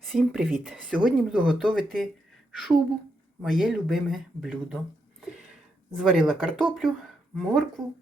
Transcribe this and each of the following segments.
Всім привіт! Сьогодні буду готувати шубу, моє любиме блюдо. Зварила картоплю, моркву,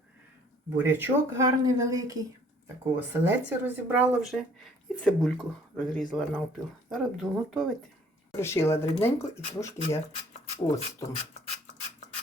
бурячок гарний великий, такого селеця розібрала вже і цибульку розрізала навпіл. Зараз буду готувати. Прошила дрібненько і трошки я оцтом,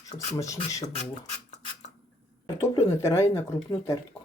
щоб смачніше було. Картоплю натираю на крупну тертку.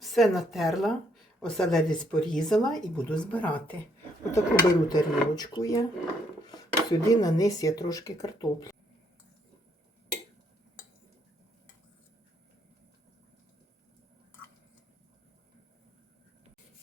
Все натерла, оселедець порізала і буду збирати. Отаку беру тарілочку я. Сюди на низ я трошки картоплі.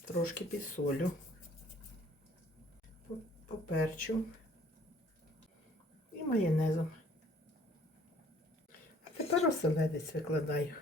Трошки підсолю, поперчу і майонезом. А тепер оселедець викладаю.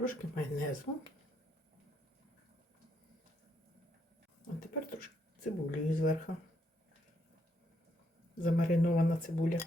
Трошки майонезу. А тепер трошки цибулею зверху. Замаринована цибуля.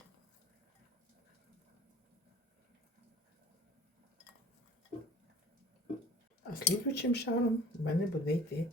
А слідуючим шаром в мене буде йти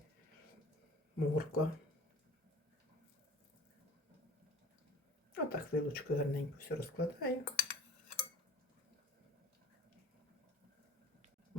морква. Отак вилочкою гарненько все розкладаю.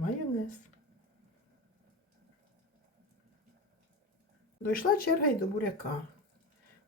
Майонез. Дійшла черга й до буряка.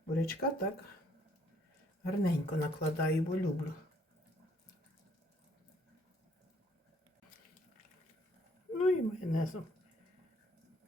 Бурячка так гарненько накладаю, бо люблю. Ну і майонезом.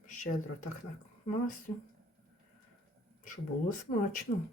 Щедро так намастю, щоб було смачно.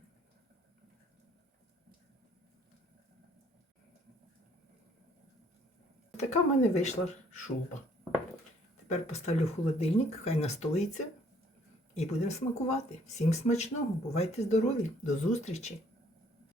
Така в мене вийшла шуба. Тепер поставлю в холодильник, хай настоїться і будемо смакувати. Всім смачного, бувайте здорові, до зустрічі!